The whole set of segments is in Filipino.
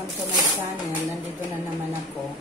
welcome to my channel. Nandito na naman ako.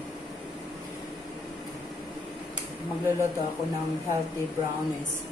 Magluluto ako ng healthy brownies.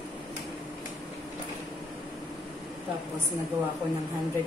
Tapos nagawa ko ng 150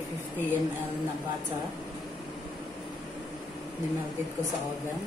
ml na butter. Nimelted ko sa oven.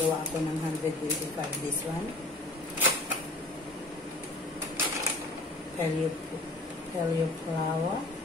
Gawa ako ng 125 this one. Helio, helio flour.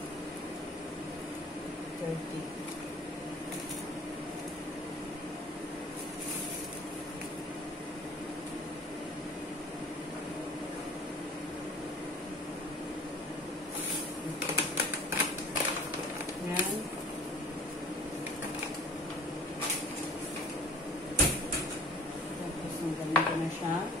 tá?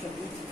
Ano siya eh.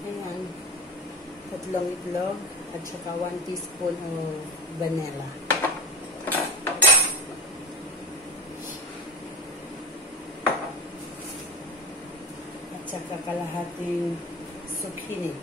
Ayan. Tatlong itlog at saka 1 teaspoon of vanilla. At saka kalahating zucchini.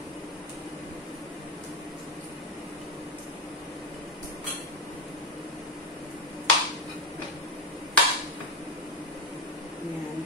Ayan.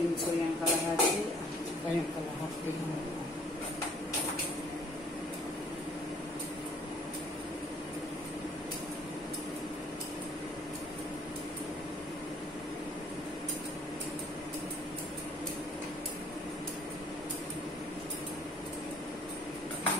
Steam ko yung kalahati at saka yung kalahati ng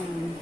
Hmm.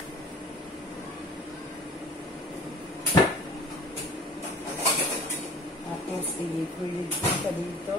Tapos, i-preheat ko siya dito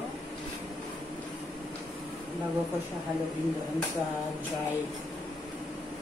bago ko siya haluin doon sa dry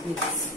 mix.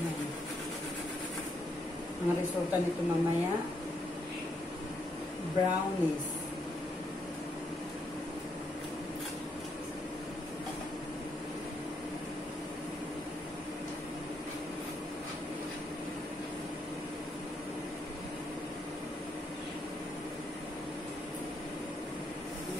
Ayan. Ang resulta nito mamaya, brownies.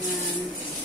Ayan.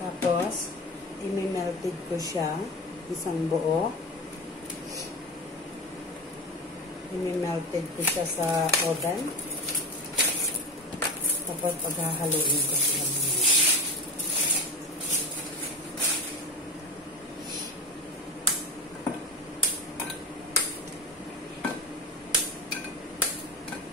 Tapos, imi-melted ko siya, isang buo. Imi-melted ko siya sa oven. Tapos, paghahaluin ko siya.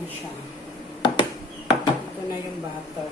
na siya. Ito na yung butter.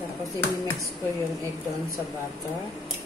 Tapos i-mix ko yung egg doon sa butter.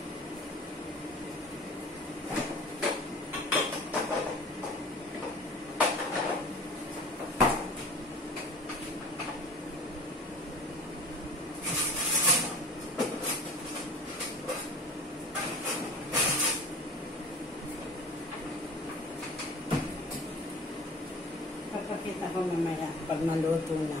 Pag maluto na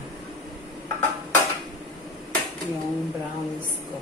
yung brownies ko.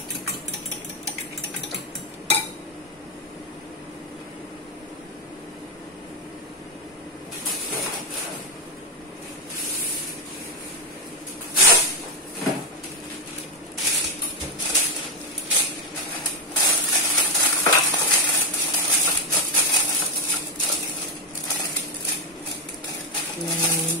Yan.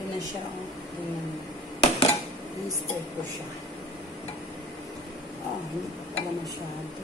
Yun na siya. Oh. Tingnan mo. I-stir ko siya. Ah, hindi pa pala masyado.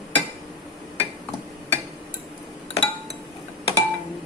Ayan.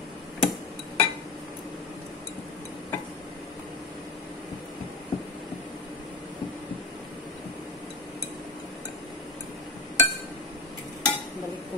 Balik ko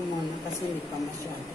hindi pa masyado.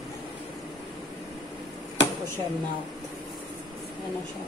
Ito siya melt. Na siya.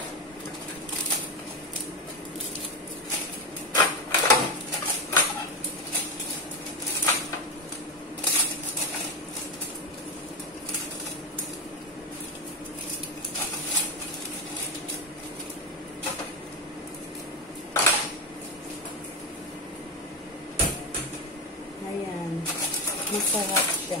Masarap siya.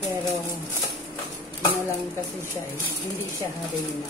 Pero, ano lang kasi siya eh. Hindi siya harina.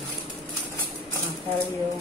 Uh, paleo,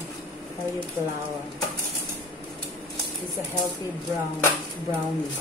paleo flour. It's a healthy brown brownie.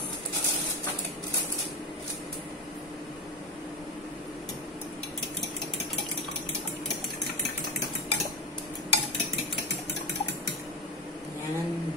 Yan.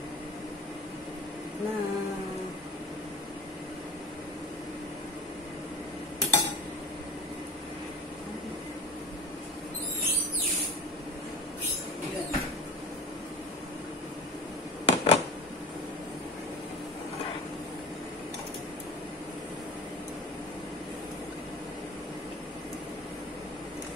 Na.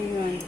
Ayun.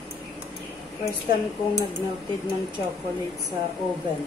First time kong nag-melted ng chocolate sa oven.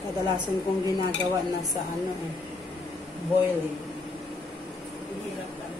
Kadalasan kong ginagawa na sa ano eh, boiling. Hirap lang.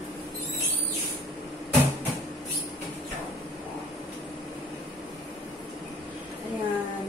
Ayan.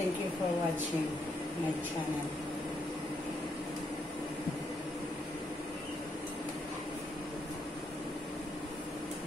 Thank you for watching my channel.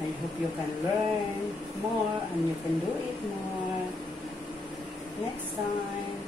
I hope you can learn more and you can do it more next time.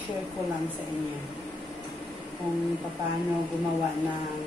Share ko lang sa inyo kung paano gumawa ng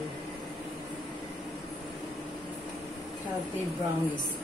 healthy brownies.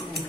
Ayan.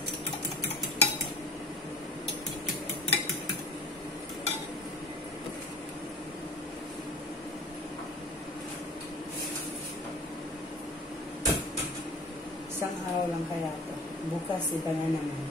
Isang araw lang kaya to. Bukas, iba na naman.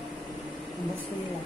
Ubus nila.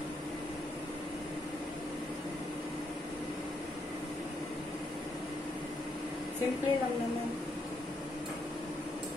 Simple lang naman.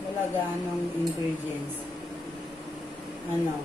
Wala gaanong ingredients. Ano?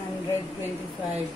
125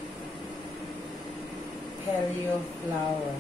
paleo flour.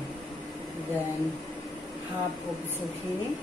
Then, half of zucchini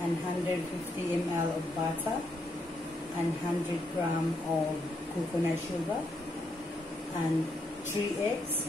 and 150 ml of butter and 100 gram of coconut sugar and 3 eggs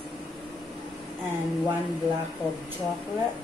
and 1 block of chocolate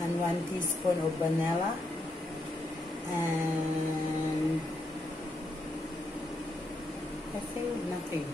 and 1 teaspoon of vanilla and I think nothing.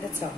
That's all.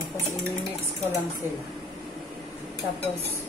Tapos i-mix ko lang sila. Tapos,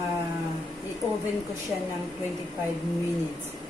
ah, i-oven ko siya ng 25 minutes.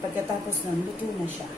Pagkatapos nun, luto na siya.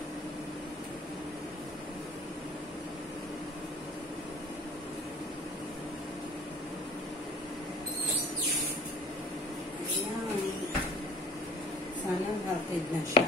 Ayan. Sana melted na siya.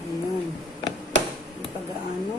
Ayan. Hindi pa gaano.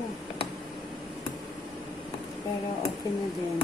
Okay na din.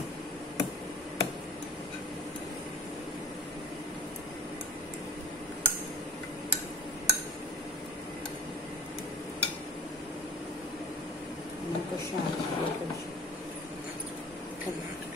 Ano? Ano ko siya?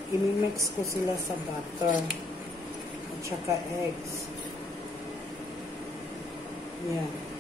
Imimix ko sila sa butter at saka eggs. Yan.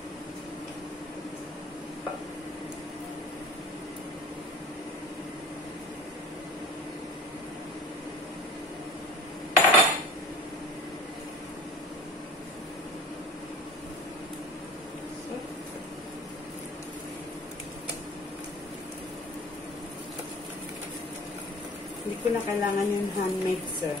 Hindi ko na kailangan yung hand mixer.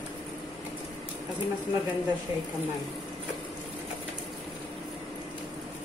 Kasi mas maganda siya yung kamay.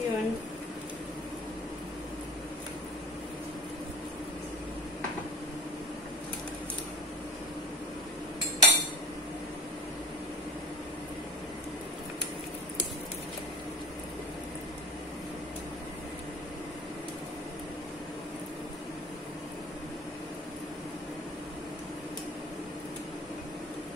Yun.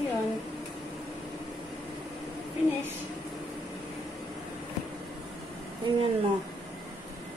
Ayun. Finish. Tingnan mo.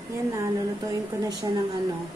Yan na, lulutuin ko na siya ng ano,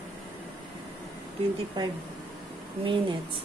25 minutes.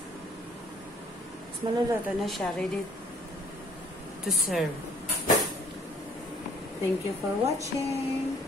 Mas maluluto na siya, ready to serve. Thank you for watching.